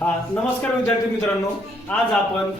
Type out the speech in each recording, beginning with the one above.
हा नमस्कार विद्यार्थी मित्रांनो. आज आपण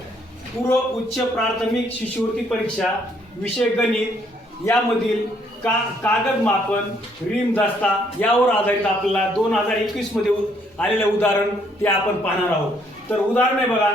पूर्व उच्च प्राथमिक शिष्यवृत्ती परीक्षा विषय गणित यामधील का कागद मापन रिम दस्ता यावर आधारित आपल्याला दोन हजार एकवीसमध्ये आलेलं उदाहरण ते आपण पाहणार आहोत. तर उदाहरण आहे बघा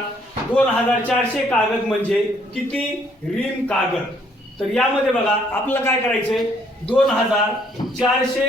दोन हजार चारशे कागद म्हणजे किती रिम कागद? तर यामध्ये बघा आपल्याला काय करायचंय? दोन हजार चारशे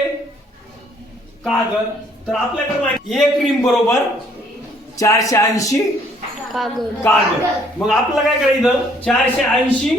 कागद. तर आपल्याकडे एक रिम बरोबर चारशे ऐंशी कागद. मग आपल्याला काय करायचं चारशे ऐंशी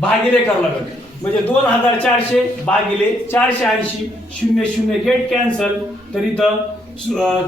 भागिले करावं लागेल. म्हणजे दोन हजार चारशे भागिले चारशे ऐंशी शून्य शून्य गेट कॅन्सल तर इथं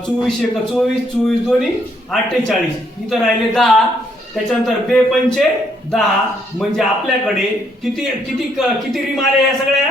चोवीस एक चोवीस चोवीस दोन्ही अठ्ठेचाळीस. इथं राहिले दहा. त्याच्यानंतर बे पंचे दहा. म्हणजे आपल्याकडे किती किती किती रिम आले या सगळ्या?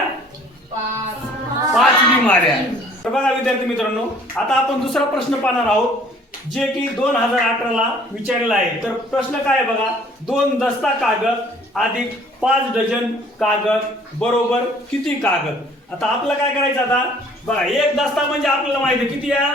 विद्यार्थी मित्रांनो आता आपण दुसरा प्रश्न पाहणार आहोत जे की दोन हजार अठराला विचारलेला आहे. तर प्रश्न काय आहे बघा दोन दस्ता कागद अधिक पाच डझन कागद बरोबर किती कागद? आता आपलं काय करायचं आता? बघा एक दस्ता म्हणजे आपल्याला माहिती आहे किती या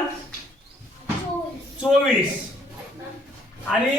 चोवीस. आणि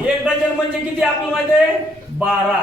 एक डझन म्हणजे किती आपल्याला माहिती आहे? बारा.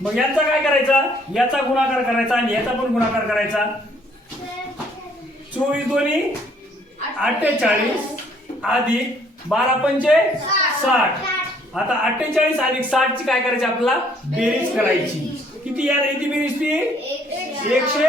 मग याचा काय करायचा? याचा गुणाकार करायचा आणि याचा पण गुणाकार करायचा. चोवीस दोन्ही अठ्ठेचाळीस अधिक बारा पंचे साठ. आता अठ्ठेचाळीस अधिक साठ ची काय करायची आपल्याला? बेरीज करायची. किती या येते बेरीज ती? एकशे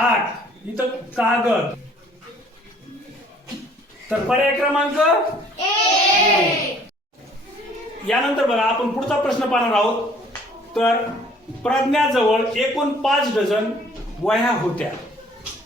आठ. इथं कागद. तर पर्याय क्रमांक यानंतर बघा आपण पुढचा प्रश्न पाहणार आहोत. तर प्रज्ञाजवळ एकूण पाच डझन वह्या होत्या.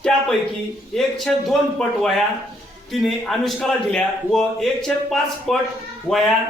त्यापैकी एकशे दोन पट वह्या तिने अनुष्काला दिल्या व एकशे पाच पट वह्या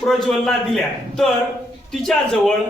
प्रज्वलला दिल्या. तर तिच्याजवळ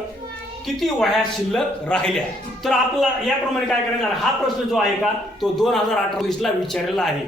किती वह्या शिल्लक राहिल्या? तर आपला याप्रमाणे काय करायचं? हा प्रश्न जो आहे का तो दोन हजार अठरा ला विचारलेला आहे.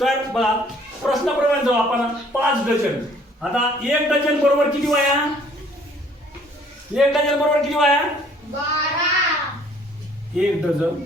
तर बघा प्रश्नाप्रमाणे जाऊ आपण पाच डझन. आता एक डझन बरोबर किती वया एक डझन बरोबर किती वया एक डझन.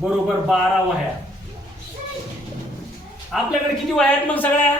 बरोबर बारा वह्या. आपल्याकडे किती वह्या आहेत मग सगळ्या?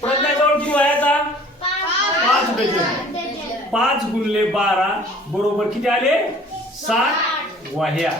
प्रज्ञाजवळ किती वह्याचा पाच डझन पाच गुणले बारा बरोबर किती आले? साठ वह्या.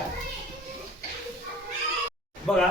बघा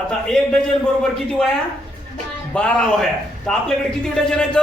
आता एक डझन बरोबर किती वह्या? बारा वह्या. तर आपल्याकडे किती डझन आहेत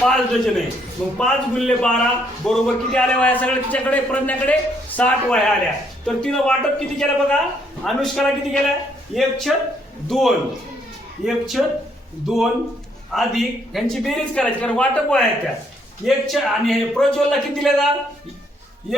पाच डझन आहे. मग पाच गुणले बारा बरोबर किती आल्या वह्या सगळ्या तिच्याकडे प्रज्ञाकडे साठ वह्या आल्या. तर तिनं वाटप किती केलं बघा? अनुष्काला किती केलं? एक छत दोन. एक छत दोन. अधिक. यांची बेरीज करायची कारण वाटप आहेत त्या. एक छत आणि हे प्रज्वलला किती दिल्या जा?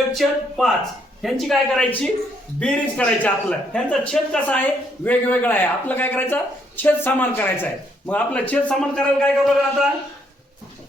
एक छत पाच. यांची काय करायची? बेरीज करायची आपलं. यांचा छेद कसा आहे? वेगवेगळा आहे. आपलं काय करायचं? छेद समान करायचं आहे. मग आपलं छेद समान करायला काय करावं लागेल आता?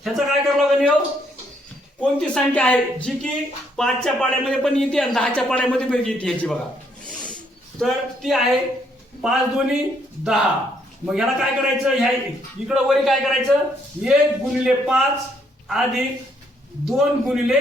ह्याचं काय करावं लागेल ह्यो? कोणती संख्या आहे? जी की पाचच्या पाड्यामध्ये पण येते आणि दहाच्या पाड्यामध्ये पण येते याची बघा. तर ती आहे पाच दोन्ही दहा. मग ह्याला काय करायचं? ह्या इकडं वरी काय करायचं? एक गुणिले पाच अधिक दोन गुणिले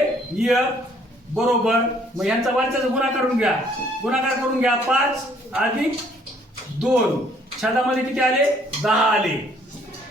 एक बरोबर. मग यांचा वरचा गुणाकार करून घ्या. गुणाकार करून घ्या पाच अधिक दोन. छदामध्ये किती आले? दहा आले.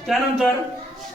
त्यानंतर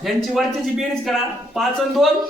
यांची वरच्याची बेरीज करा. पाच आणि दोन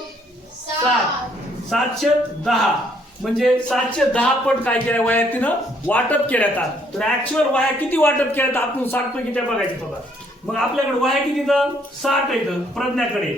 सात. सातशे दहा. म्हणजे सातशे दहा पट काय केल्या वया तिनं वाटप केल्यात तर ऍक्च्युअल वया किती वाटप केल्यात आपण साठ पैकी त्या बघायचं बघा. मग आपल्याकडे वया किती तर साठ आहेत प्रज्ञाकडे.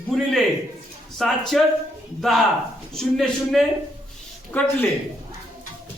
गुणिले सातशे दहा. शून्य शून्य कटले.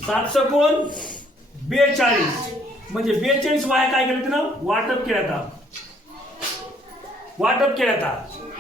सातशे कोण? बेचाळीस. म्हणजे बेचाळीस वाया काय केलं तिनं? वाटप केल्या वाटप केल्या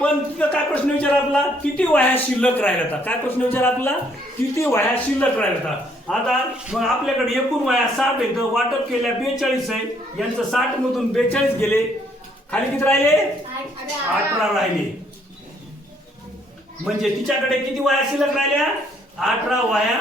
पण तिथं काय प्रश्न विचार आपला? किती वह्या शिल्लक राहिल्या होता काय प्रश्न विचार आपला? किती वह्या शिल्लक राहिल्या होता आता मग आपल्याकडे एकूण वह्या साठ येतं वाटप केल्या बेचाळीस आहे यांचं साठ मधून बेचाळीस गेले. खाली किती राहिले? अठरा राहिले. म्हणजे तिच्याकडे किती वाया शिल्लक राहिल्या? अठरा वह्या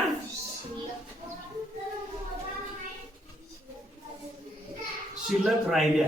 शिल्लक राहिल्या.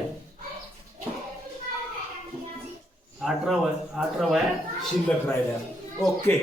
अठरा वय अठरा वया शिल्लक राहिल्या. ओके.